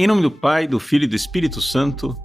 Em nome do Pai, do Filho e do Espírito Santo.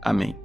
Amém.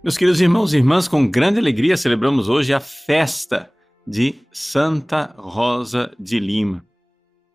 Meus queridos irmãos e irmãs, com grande alegria celebramos hoje a festa de Santa Rosa de Lima.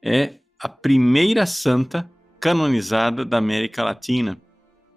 É a primeira santa canonizada da América Latina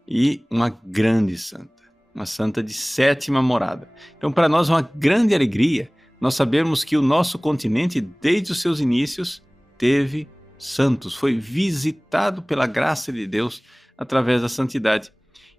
e uma grande santa, uma santa de sétima morada. Então, para nós, é uma grande alegria nós sabermos que o nosso continente, desde os seus inícios, teve santos, foi visitado pela graça de Deus através da santidade.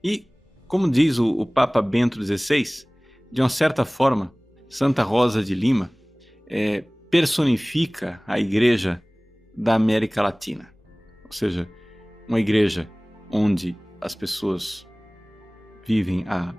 E, como diz o, o Papa Bento XVI, de uma certa forma, Santa Rosa de Lima é, personifica a igreja da América Latina. Ou seja, uma igreja onde as pessoas vivem a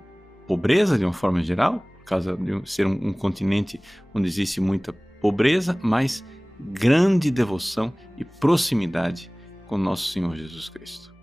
pobreza de uma forma geral, por causa de ser um, um continente onde existe muita pobreza, mas grande devoção e proximidade com nosso Senhor Jesus Cristo.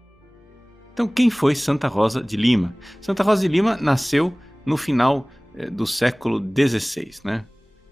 Então, quem foi Santa Rosa de Lima? Santa Rosa de Lima nasceu no final eh, do século XVI, né?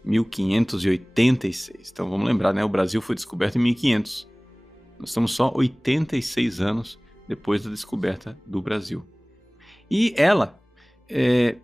1586. Então vamos lembrar, né? O Brasil foi descoberto em 1500. Nós estamos só 86 anos depois da descoberta do Brasil. E ela é,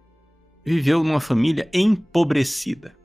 viveu numa família empobrecida.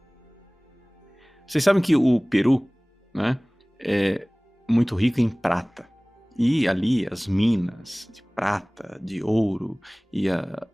Vocês sabem que o Peru né, é muito rico em prata. E ali as minas de prata, de ouro e a,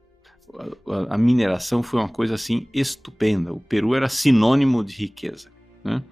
a, a mineração foi uma coisa assim estupenda. O Peru era sinônimo de riqueza. Né?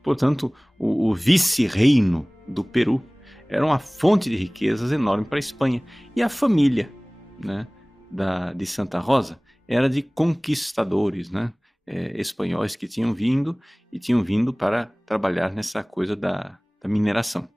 Portanto, o, o vice-reino do Peru era uma fonte de riquezas enorme para a Espanha. E a família né, da, de Santa Rosa era de conquistadores, né? É, espanhóis que tinham vindo e tinham vindo para trabalhar nessa coisa da, da mineração.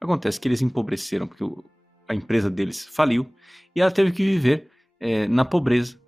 Acontece que eles empobreceram porque o, a empresa deles faliu e ela teve que viver é, na pobreza.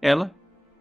Ela,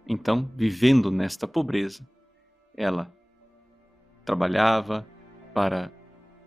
então, vivendo nesta pobreza, ela trabalhava para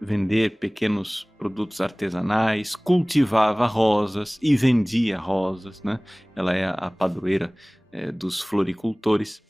vender pequenos produtos artesanais, cultivava rosas e vendia rosas, né? Ela é a padroeira é, dos floricultores.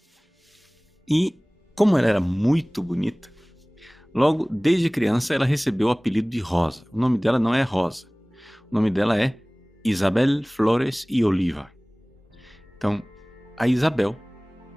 E como ela era muito bonita, logo desde criança ela recebeu o apelido de Rosa. O nome dela não é Rosa, o nome dela é Isabel Flores e Oliva. Então, a Isabel,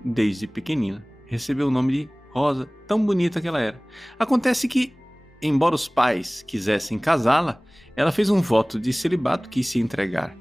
desde pequenina, recebeu o nome de Rosa, tão bonita que ela era. Acontece que, embora os pais quisessem casá-la, ela fez um voto de celibato, quis se entregar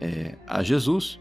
é, a Jesus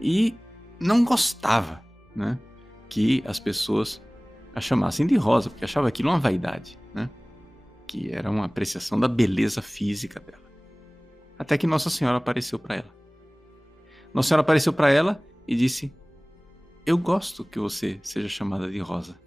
e não gostava né, que as pessoas a chamassem de rosa, porque achava aquilo uma vaidade, né, que era uma apreciação da beleza física dela. Até que Nossa Senhora apareceu para ela. Nossa Senhora apareceu para ela e disse: Eu gosto que você seja chamada de Rosa.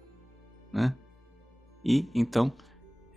Né? E então,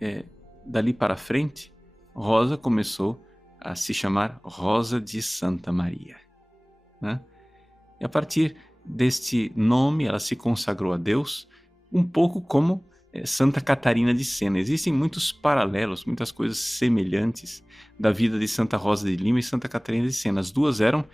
é, dali para frente, Rosa começou a se chamar Rosa de Santa Maria. Né? E a partir deste nome, ela se consagrou a Deus, um pouco como é, Santa Catarina de Sena. Existem muitos paralelos, muitas coisas semelhantes da vida de Santa Rosa de Lima e Santa Catarina de Sena. As duas eram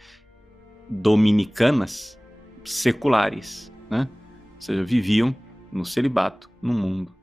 dominicanas seculares, né? ou seja, viviam no celibato, no mundo.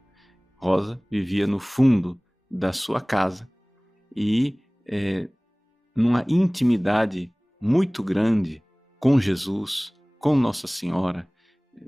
Rosa vivia no fundo da sua casa e é, numa intimidade muito grande com Jesus, com Nossa Senhora.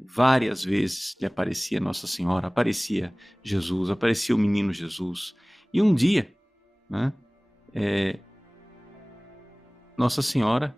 Várias vezes lhe aparecia Nossa Senhora, aparecia Jesus, aparecia o menino Jesus. E um dia, né, é, Nossa Senhora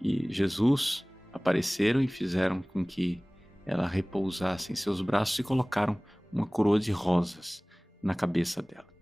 e Jesus apareceram e fizeram com que ela repousasse em seus braços e colocaram uma coroa de rosas na cabeça dela.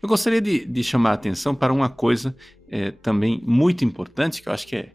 Eu gostaria de, de chamar a atenção para uma coisa é, também muito importante, que eu acho que é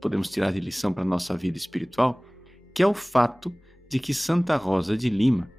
podemos tirar de lição para a nossa vida espiritual, que é o fato de que Santa Rosa de Lima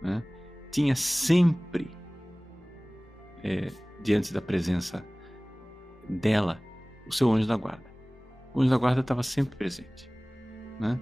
né, tinha sempre, é, diante da presença dela, o seu anjo da guarda. O anjo da guarda estava sempre presente. Né?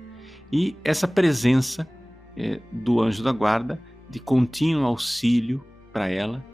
E essa presença é, do anjo da guarda, de contínuo auxílio para ela,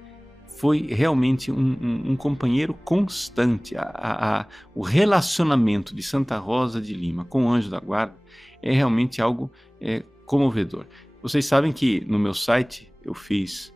foi realmente um, um, um companheiro constante. A, a, a, o relacionamento de Santa Rosa de Lima com o Anjo da Guarda é realmente algo é, comovedor. Vocês sabem que no meu site eu fiz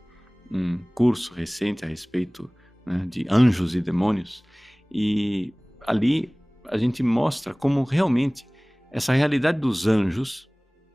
um curso recente a respeito né, de anjos e demônios. E ali a gente mostra como realmente essa realidade dos anjos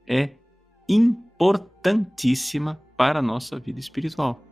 é importantíssima para a nossa vida espiritual.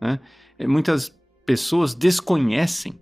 Né? Muitas pessoas desconhecem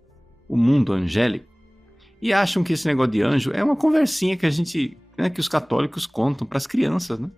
o mundo angélico e acham que esse negócio de anjo é uma conversinha que a gente, né, que os católicos contam para as crianças, né?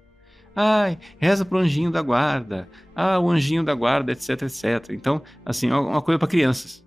Ai, reza pro anjinho da guarda. Ah, o anjinho da guarda, etc, etc. Então, assim, é uma coisa para crianças.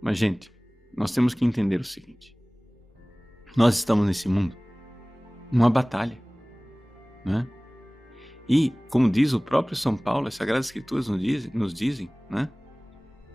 Mas, gente, nós temos que entender o seguinte: nós estamos nesse mundo numa batalha, né? E, como diz o próprio São Paulo, as Sagradas Escrituras nos dizem, nos dizem né?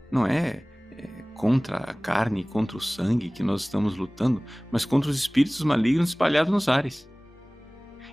não é, é contra a carne, contra o sangue que nós estamos lutando, mas contra os espíritos malignos espalhados nos ares.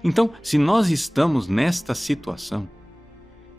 Então, se nós estamos nesta situação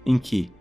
em que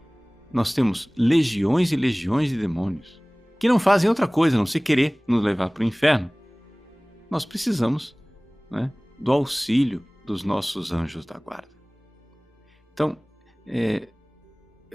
nós temos legiões e legiões de demônios que não fazem outra coisa a não ser querer nos levar para o inferno, nós precisamos né, do auxílio dos nossos anjos da guarda. Então, é,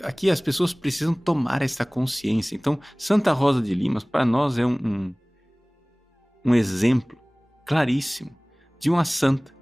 aqui as pessoas precisam tomar essa consciência. Então, Santa Rosa de Limas, para nós, é um, um, um exemplo claríssimo de uma santa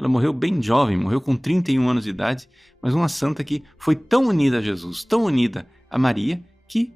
ela morreu bem jovem, morreu com 31 anos de idade, mas uma santa que foi tão unida a Jesus, tão unida a Maria, que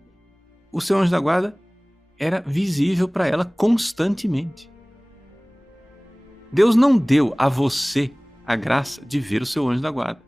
o seu anjo da guarda era visível para ela constantemente. Deus não deu a você a graça de ver o seu anjo da guarda.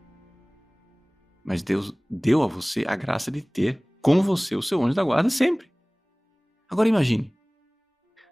Mas Deus deu a você a graça de ter com você o seu anjo da guarda sempre. Agora imagine,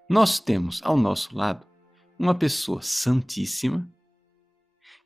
nós temos ao nosso lado uma pessoa santíssima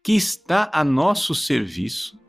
que está a nosso serviço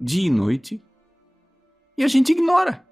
dia e noite e a gente ignora.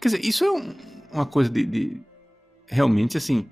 Quer dizer, isso é um, uma coisa de, de, realmente assim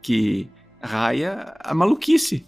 que raia a maluquice.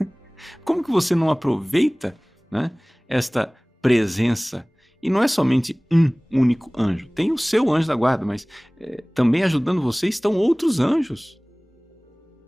Como que você não aproveita né, esta presença? E não é somente um único anjo. Tem o seu anjo da guarda, mas é, também ajudando você estão outros anjos.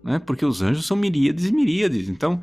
Né? Porque os anjos são miríades e miríades. Então,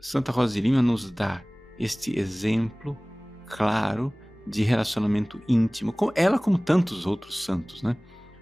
Santa Rosa de Lima nos dá este exemplo claro de relacionamento íntimo, ela como tantos outros santos, né?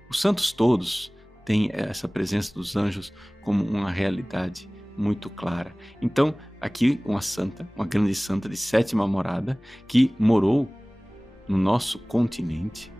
Os santos todos têm essa presença dos anjos como uma realidade muito clara. Então, aqui uma santa, uma grande santa de sétima morada, que morou no nosso continente,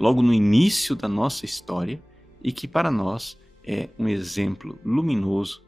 logo no início da nossa história, e que para nós é um exemplo luminoso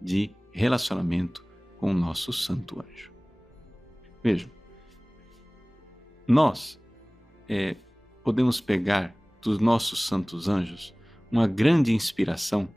de relacionamento com o nosso santo anjo. Vejam, nós é, podemos pegar dos nossos santos anjos uma grande inspiração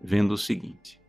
vendo o seguinte: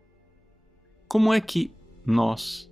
como é que nós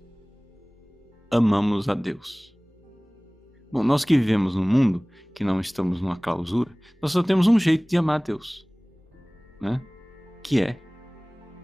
amamos a Deus? Bom, nós que vivemos num mundo que não estamos numa clausura, nós só temos um jeito de amar a Deus, né? que é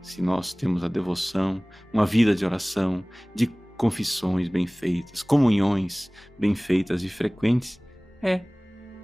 se nós temos a devoção, uma vida de oração, de confissões bem feitas, comunhões bem feitas e frequentes, é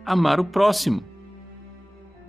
amar o próximo,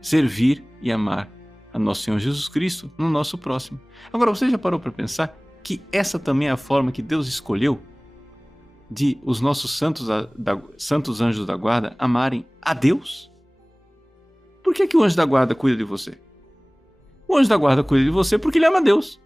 servir e amar a nosso Senhor Jesus Cristo no nosso próximo. Agora, você já parou para pensar que essa também é a forma que Deus escolheu de os nossos santos, da, santos anjos da guarda amarem a Deus? Por que, que o anjo da guarda cuida de você? O anjo da guarda cuida de você porque ele ama Deus.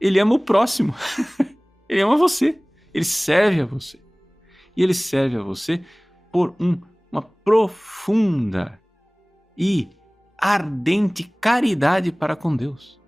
Ele ama o próximo. ele ama você. Ele serve a você. E ele serve a você por um, uma profunda e ardente caridade para com Deus.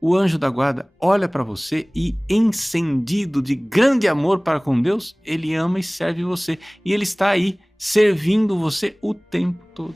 O anjo da guarda olha para você e, encendido de grande amor para com Deus, ele ama e serve você. E ele está aí servindo você o tempo todo.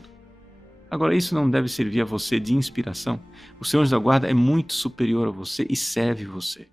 Agora, isso não deve servir a você de inspiração. O seu anjo da guarda é muito superior a você e serve você.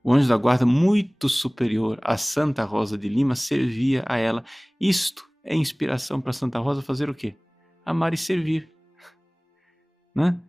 O anjo da guarda, muito superior a Santa Rosa de Lima, servia a ela. Isto é inspiração para Santa Rosa fazer o quê? Amar e servir. Né?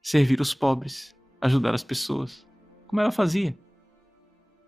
Servir os pobres, ajudar as pessoas, como ela fazia.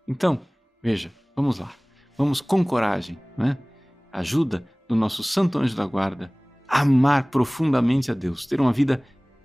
Então, veja, vamos lá. Vamos com coragem, né? Ajuda do nosso Santo Anjo da Guarda amar profundamente a Deus, ter uma vida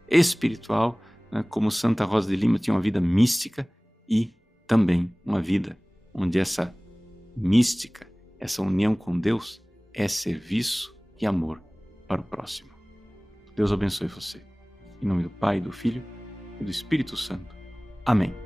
espiritual, né, como Santa Rosa de Lima tinha uma vida mística e também uma vida onde essa mística, essa união com Deus é serviço e amor para o próximo. Deus abençoe você. Em nome do Pai, do Filho e do Espírito Santo. Amém.